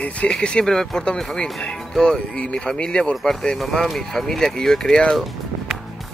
Eh, es que siempre me he portado mi familia. Y, todo- y mi familia por parte de mamá, mi familia que yo he creado,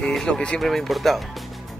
es lo que siempre me ha importado.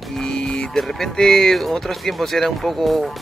Y de repente en otros tiempos era un poco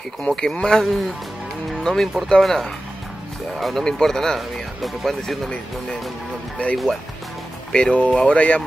que como que más no me importaba nada. O sea, no me importa nada, mía. Lo que puedan decir no me, no me- no- no me da igual. Pero ahora ya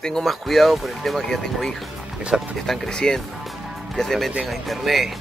tengo más cuidado por el tema que ya tengo. Exacto. Están creciendo, ya se meten a internet,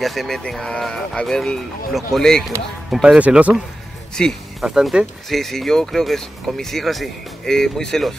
ya se meten a, a ver los colegios. ¿Un padre celoso? Sí, Bastante. sí, sí, yo creo que es- con mis hijas sí, eh, muy celoso.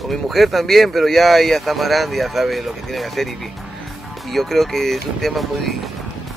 Con mi mujer también, pero ya ella está más grande, ya sabe lo que tiene que hacer y, y yo creo que es un tema muy,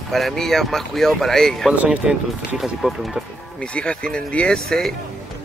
para mí ya más cuidado para ella. ¿Cuántos años tienen tus, tus hijas, si puedo preguntarte? Mis hijas tienen 10, 6,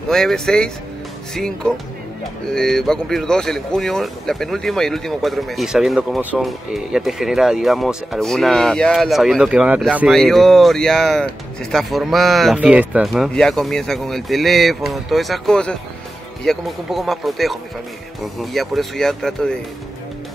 9, 6, 5, eh, va a cumplir 12 en junio, la penúltima y el último 4 meses. Y sabiendo cómo son, eh, ya te genera, digamos, alguna... Sí, ya la sabiendo que van a crecer. La mayor ya se está formando. Las fiestas, ¿no? Ya comienza con el teléfono, todas esas cosas. Y ya como que un poco más protejo a mi familia. Y ya por eso ya trato de,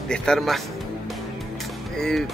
de estar más... eh,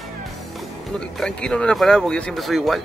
tranquilo no es la palabra porque yo siempre soy igual.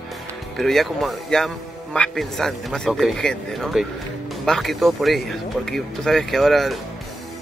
Pero ya como ya más pensante, más inteligente, ¿no? ok. Más que todo por ellas. Porque tú sabes que ahora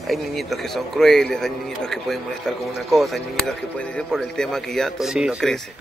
hay niñitos que son crueles, hay niñitos que pueden molestar con una cosa, hay niñitos que pueden decir por el tema que ya todo el Sí, mundo sí. crece.